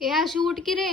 ए अशी उठ की रे.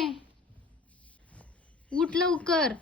उठ लवकर.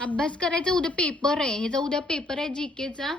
अभ्यास करायचा उद्या पेपर आहे. ह्याचा उद्या पेपर आहे जी केचा.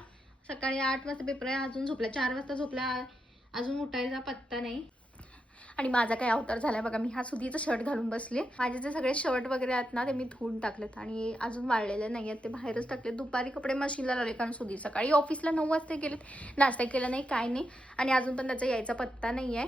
सकाळी आठ वाजता पेपर आहे अजून झोपला. चार वाजता झोपला. अजून उठायचा पत्ता नाही. आणि माझा काय अवतार झालाय बघा मी हा सुधीचा शर्ट घालून बसले. माझे जे सगळे शर्ट वगैरे आहेत ना ते मी धुवून टाकलेत आणि अजून वाळलेले नाही आहेत. ते बाहेरच टाकले दुपारी कपडे मशीनला लावले कारण सुधी सकाळी ऑफिसला नऊ वाजता गेलेत. नाश्ता केला नाही काय नाही. आणि अजून पण त्याचा यायचा पत्ता नाही आहे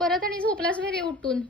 परत आणि झोपलाच वेळे उठून.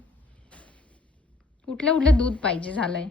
उठल्या उठल्या दूध पाहिजे झालंय.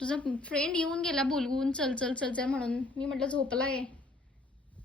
तुझा फ्रेंड येऊन गेला बोलवून चल चल चल चल म्हणून. मी म्हटलं झोपलाय.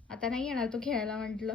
आता नाही येणार तो खेळायला म्हटलं.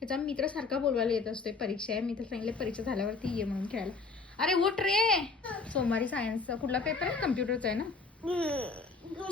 त्याचा मित्र सारखा बोलवायला येत असतोय. परीक्षा आहे. मी तर सांगितलं परीक्षा झाल्यावरती ये म्हणून खेळायला. अरे उठ रे! सोमवारी सायन्सचा कुठला पेपर आहे? कम्प्युटरचा आहे ना?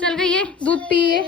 चल ग ये. दूध पी ये.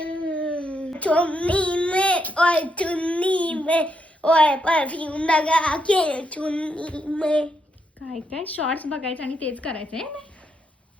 चुन्नी में और चुन्नी में और परफ्यूम लगा के चुन्नी में. काय काय? शॉर्ट्स बघायचं आणि तेच करायचं आहे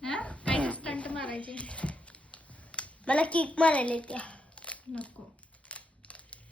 हा? काय स्टंट मारायचे? मला किक मारायला येते. नको.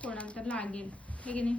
थोडा तर लागेल. हे की नाही?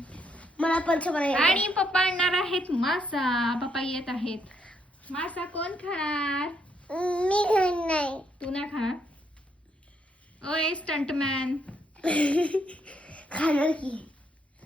मला पंच मारायला आणि पप्पा आणणार आहेत मासा. पप्पा येत आहेत. मासा कोण खाणार? मी खात नाही. तू नाही खाणार? ओय स्टंटमॅन खाणार की.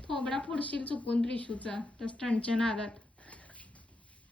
थोबडा फोडशील चुकून त्रिशूचा त्या स्टंटच्या नादात.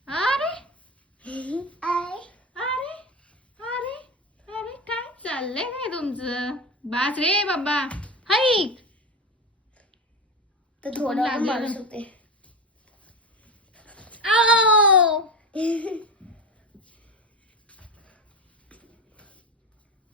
अरे. अरे अरे अरे काय चाललंय काय तुमचं? बास रे बाबा. हाईक तर थोडं लागलं. मारू शकते आओ.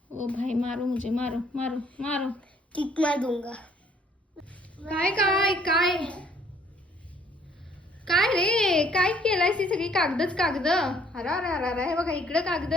ओ भाई मारो मुझे मारो मारो मारो. किक मार दूंगा. काय काय काय रे काय केलाय ती सगळी कागदच कागद. अरे अरे अरे अरे हे बघा इकडं कागद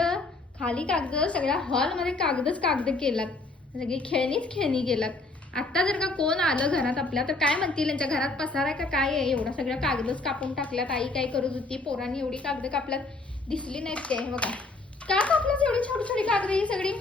खाली कागद सगळ्या हॉलमध्ये कागदच कागद केलात. सगळी खेळणीच खेळणी गेलात. आता जर का कोण आलं घरात आपल्या तर काय म्हणतील? यांच्या घरात पसार आहे का? काय आहे? एवढा सगळ्या कागदच कापून टाकल्यात. आई काय करत होती? पोरांनी एवढी कागद कापल्यात. दिसली नाहीत काय? हे बघा. का कापल्यात एवढी छोटी छोटी कागद ही सगळी?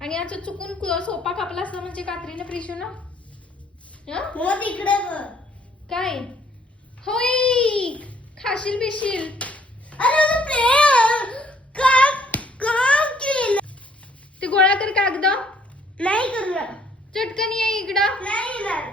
आणि असं चुकून सोपा कापला असता म्हणजे कात्रीनं हं? मग तिकडे बघ. काय? होय खाशील बिशील अरे अगं प्रेम काम काम केलं ते गोळा कर कागद नाही करणार चटकन ये इकडं नाही येणार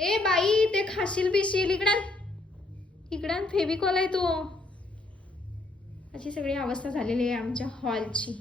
ए बाई ते खाशील बिशील इकडं इकडं फेविकॉल आहे तो. अशी सगळी अवस्था झालेली आहे आमच्या हॉलची.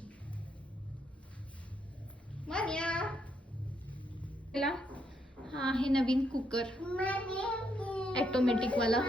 हा आहे नवीन कुकर. ऑटोमॅटिक वाला.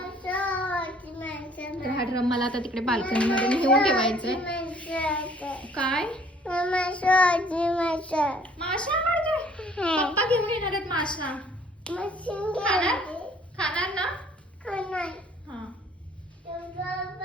तर हा ड्रम मला आता तिकडे बाल्कनी मध्ये नेऊन ठेवायचंय. काय? माशा आवडते पप्पा घेऊन येणार आहेत माशा. खाणार? खाणार ना? हा.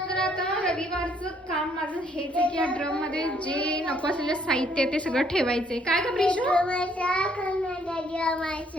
तर आता रविवारचं काम माझं हेच आहे की या ड्रममध्ये जे नको असलेलं साहित्य आहे ते सगळं ठेवायचंय. काय का प्रिशू?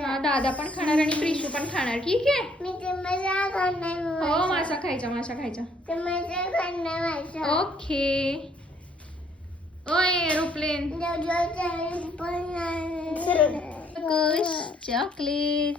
हा, दादा पण खाणार आणि प्रिशू पण खाणार. ठीक आहे? हो मासा खायचा मासा खायचा ओके. ओय एरोप्लेन. चॉकलेट.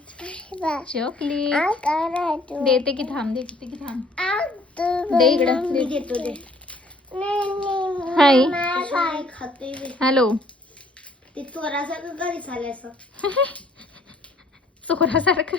चॉकलेट. देते की थांब देते की थांब. दे इकडं. मी दे. देतो दे. हाय. हॅलो. ते चोरासारखं घरी चालायचं चोरासारखं.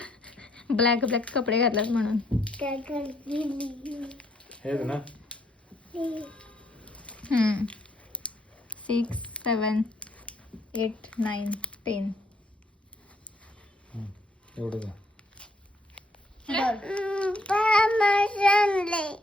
ब्लॅक ब्लॅक कपडे घातलात म्हणून. काय करते हेच ना. Six seven eight nine ten एवढं का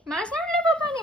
मास आणले पप्पाने.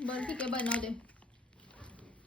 बरं ठीक आहे बनवते.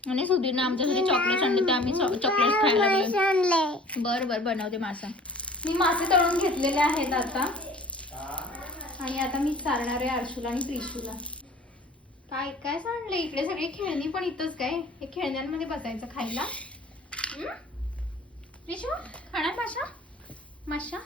आणि सुधीरनं आमच्यासाठी चॉकलेट आणले ते आम्ही चॉकलेट खायला लागलो बर बर बनवते मासा. मी मासे तळून घेतलेले आहेत आता. आणि आता मी चालणार आहे अर्शूला आणि प्रिशूला काय काय सांडले इकडे सगळी खेळणी पण इथंच काय? हे खेळण्यांमध्ये बसायचं खायला? हं? प्रिशू खाणार माशा? माशा?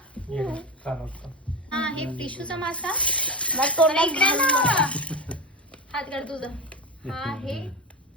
हा हे प्रिशूचा मासा. अरे इकडे ना. हात काढ तुझा. हा हे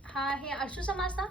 हा हे अर्शूचा मासा.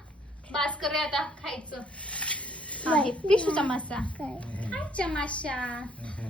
बास कर रे आता खायचं. आहे पिशूचा मासा. हाय चमाशा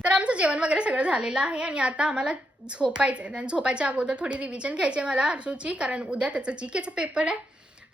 तर आमचं जेवण वगैरे सगळं झालेलं आहे आणि आता आम्हाला झोपायचं आहे आणि झोपायच्या अगोदर थोडी रिव्हिजन घ्यायची आहे मला अर्शूची कारण उद्या त्याचा जी केचा पेपर आहे.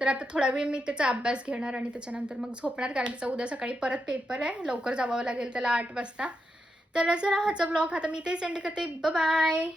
तर आता थोडा वेळ मी त्याचा अभ्यास घेणार आणि त्याच्यानंतर मग झोपणार कारण त्याचा उद्या सकाळी परत पेपर आहे. लवकर जावं लागेल त्याला आठ वाजता. तर जरा हाचा ब्लॉग आता मी ते सेंड करते. बाय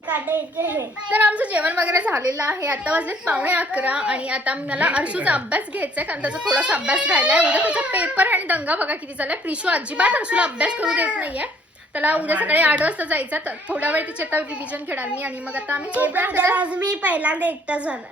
तर आमचं जेवण वगैरे झालेलं आहे. आता वाजलेत पावणे अकरा आणि आता मला अर्शूचा अभ्यास घ्यायचा आहे कारण त्याचा थोडासा अभ्यास राहिलाय. उद्या त्याचा पेपर आणि दंगा बघा किती झालाय. प्रिशू अजिबात अर्शूला अभ्यास करू देत नाहीये. त्याला उद्या सकाळी आठ वाजता जायचं तर थोडा वेळ तिची आता रिव्हिजन घेणार मी आणि मग आता आम्ही मी पहिल्यांदा एकटा झाला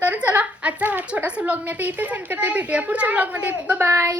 तर चला आजचा हा छोटासा ब्लॉग मी आता इथे एंड करते. भेटूया पुढच्या ब्लॉगमध्ये. बाय